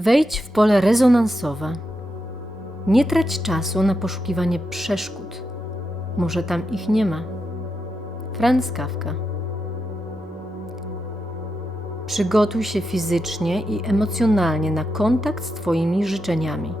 Wejdź w pole rezonansowe. Nie trać czasu na poszukiwanie przeszkód. Może tam ich nie ma. Franz Kafka. Przygotuj się fizycznie i emocjonalnie na kontakt z Twoimi życzeniami,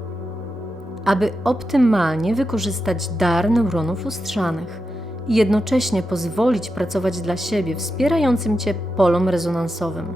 aby optymalnie wykorzystać dar neuronów lustrzanych i jednocześnie pozwolić pracować dla siebie wspierającym Cię polom rezonansowym.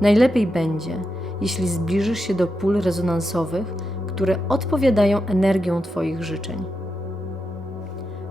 Najlepiej będzie, jeśli zbliżysz się do pól rezonansowych, które odpowiadają energią Twoich życzeń.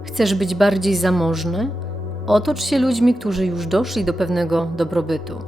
Chcesz być bardziej zamożny? Otocz się ludźmi, którzy już doszli do pewnego dobrobytu.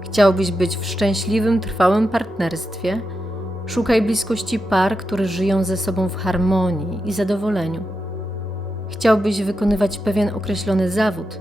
Chciałbyś być w szczęśliwym, trwałym partnerstwie? Szukaj bliskości par, które żyją ze sobą w harmonii i zadowoleniu. Chciałbyś wykonywać pewien określony zawód?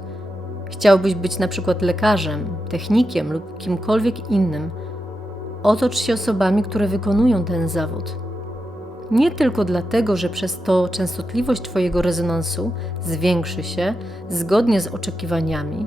Chciałbyś być na przykład lekarzem, technikiem lub kimkolwiek innym? Otocz się osobami, które wykonują ten zawód. Nie tylko dlatego, że przez to częstotliwość Twojego rezonansu zwiększy się zgodnie z oczekiwaniami,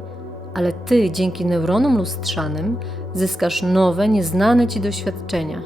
ale Ty dzięki neuronom lustrzanym zyskasz nowe, nieznane Ci doświadczenia.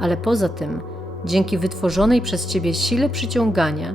Ale poza tym, dzięki wytworzonej przez Ciebie sile przyciągania,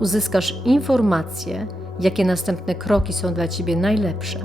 uzyskasz informacje, jakie następne kroki są dla Ciebie najlepsze.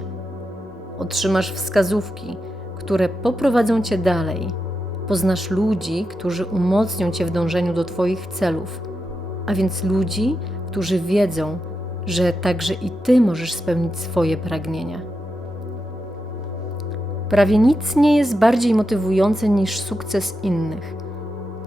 Otrzymasz wskazówki, które poprowadzą Cię dalej. Poznasz ludzi, którzy umocnią Cię w dążeniu do Twoich celów, a więc ludzi, którzy wiedzą, że także i Ty możesz spełnić swoje pragnienia. Prawie nic nie jest bardziej motywujące niż sukces innych.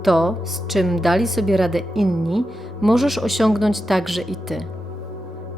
To, z czym dali sobie radę inni, możesz osiągnąć także i Ty.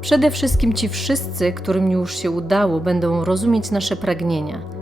Przede wszystkim ci wszyscy, którym już się udało, będą rozumieć nasze pragnienia.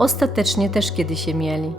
Ostatecznie też kiedy się mieli.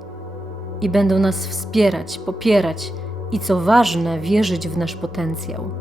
I będą nas wspierać, popierać i co ważne, wierzyć w nasz potencjał.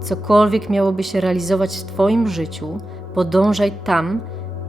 Cokolwiek miałoby się realizować w Twoim życiu, podążaj tam,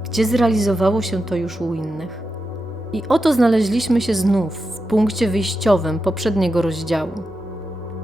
gdzie zrealizowało się to już u innych. I oto znaleźliśmy się znów w punkcie wyjściowym poprzedniego rozdziału.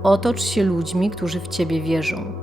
Otocz się ludźmi, którzy w Ciebie wierzą.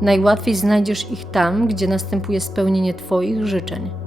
Najłatwiej znajdziesz ich tam, gdzie następuje spełnienie Twoich życzeń.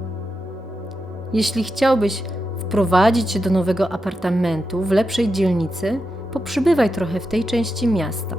Jeśli chciałbyś wprowadzić się do nowego apartamentu w lepszej dzielnicy, poprzybywaj trochę w tej części miasta.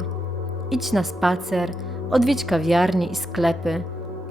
Idź na spacer, odwiedź kawiarnie i sklepy,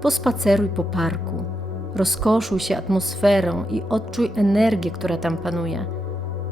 pospaceruj po parku, rozkoszuj się atmosferą i odczuj energię, która tam panuje.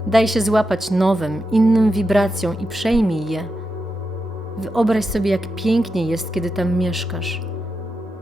Daj się złapać nowym, innym wibracjom i przejmij je. Wyobraź sobie, jak pięknie jest, kiedy tam mieszkasz.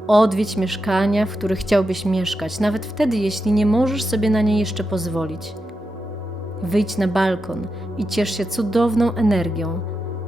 Odwiedź mieszkania, w których chciałbyś mieszkać, nawet wtedy, jeśli nie możesz sobie na nie jeszcze pozwolić. Wyjdź na balkon i ciesz się cudowną energią.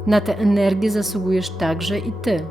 Na tę energię zasługujesz także i ty.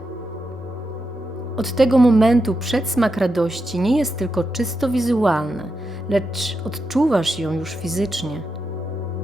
Od tego momentu przedsmak radości nie jest tylko czysto wizualny, lecz odczuwasz ją już fizycznie.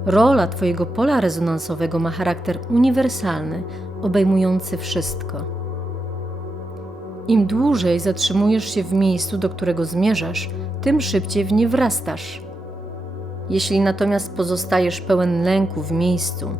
Rola Twojego pola rezonansowego ma charakter uniwersalny, obejmujący wszystko. Im dłużej zatrzymujesz się w miejscu, do którego zmierzasz, tym szybciej w nie wrastasz. Jeśli natomiast pozostajesz pełen lęku w miejscu,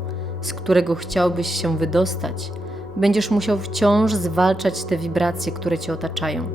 z którego chciałbyś się wydostać, będziesz musiał wciąż zwalczać te wibracje, które cię otaczają.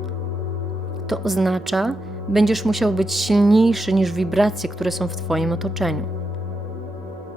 To oznacza, będziesz musiał być silniejszy niż wibracje, które są w Twoim otoczeniu.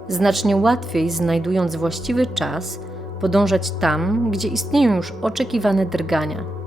Znacznie łatwiej, znajdując właściwy czas, podążać tam, gdzie istnieją już oczekiwane drgania.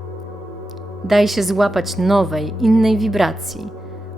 Daj się złapać nowej, innej wibracji.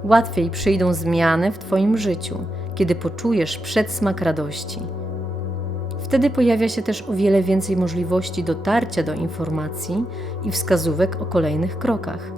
Łatwiej przyjdą zmiany w Twoim życiu, kiedy poczujesz przedsmak radości. Wtedy pojawia się też o wiele więcej możliwości dotarcia do informacji i wskazówek o kolejnych krokach.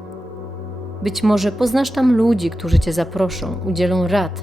Być może poznasz tam ludzi, którzy Cię zaproszą, udzielą rad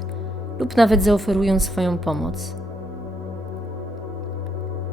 lub nawet zaoferują swoją pomoc.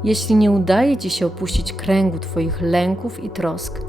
Jeśli nie udaje Ci się opuścić kręgu Twoich lęków i trosk,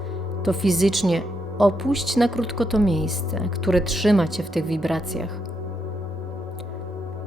to fizycznie opuść na krótko to miejsce, które trzyma Cię w tych wibracjach.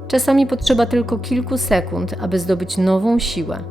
Czasami potrzeba tylko kilku sekund, aby zdobyć nową siłę,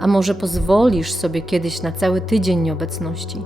a może pozwolisz sobie kiedyś na cały tydzień nieobecności.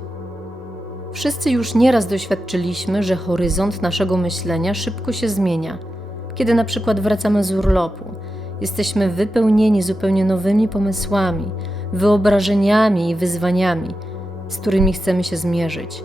Wszyscy już nieraz doświadczyliśmy, że horyzont naszego myślenia szybko się zmienia, kiedy na przykład wracamy z urlopu. Jesteśmy wypełnieni zupełnie nowymi pomysłami, wyobrażeniami i wyzwaniami, z którymi chcemy się zmierzyć.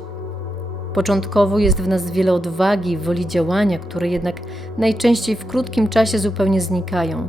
Początkowo jest w nas wiele odwagi, woli działania, które jednak najczęściej w krótkim czasie zupełnie znikają.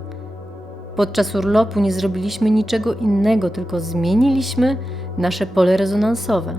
Podczas urlopu nie zrobiliśmy niczego innego, tylko zmieniliśmy nasze pole rezonansowe.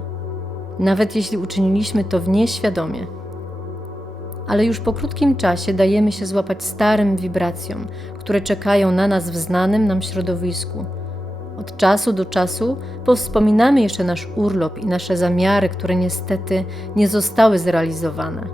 Nawet jeśli uczyniliśmy to w nieświadomie. Ale już po krótkim czasie dajemy się złapać starym wibracjom, które czekają na nas w znanym nam środowisku. Od czasu do czasu powspominamy jeszcze nasz urlop i nasze zamiary, które niestety nie zostały zrealizowane.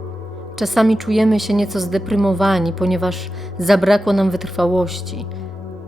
Czasami czujemy się nieco zdeprymowani, ponieważ zabrakło nam wytrwałości,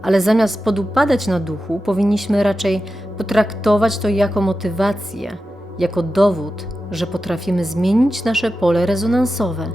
ale zamiast podupadać na duchu, powinniśmy raczej potraktować to jako motywację, jako dowód, że potrafimy zmienić nasze pole rezonansowe,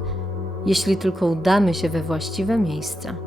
jeśli tylko udamy się we właściwe miejsca.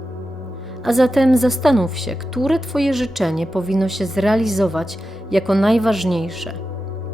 A zatem zastanów się, które Twoje życzenie powinno się zrealizować jako najważniejsze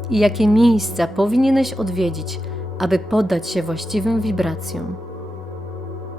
i jakie miejsca powinieneś odwiedzić, aby poddać się właściwym wibracjom.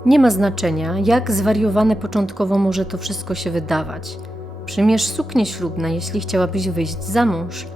Nie ma znaczenia, jak zwariowane początkowo może to wszystko się wydawać. Przymierz suknię ślubne, jeśli chciałabyś wyjść za mąż.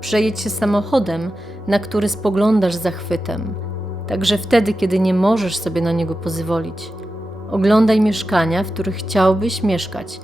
Przejedź się samochodem, na który spoglądasz zachwytem, także wtedy, kiedy nie możesz sobie na niego pozwolić. Oglądaj mieszkania, w których chciałbyś mieszkać.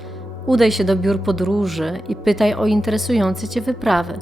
Udaj się do biur podróży i pytaj o interesujące Cię wyprawy.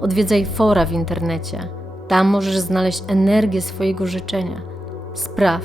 Odwiedzaj fora w internecie. Tam możesz znaleźć energię swojego życzenia. Spraw,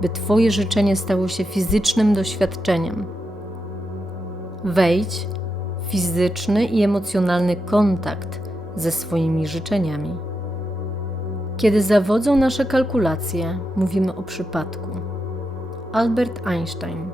by Twoje życzenie stało się fizycznym doświadczeniem. Wejdź w fizyczny i emocjonalny kontakt ze swoimi życzeniami. Kiedy zawodzą nasze kalkulacje, mówimy o przypadku. Albert Einstein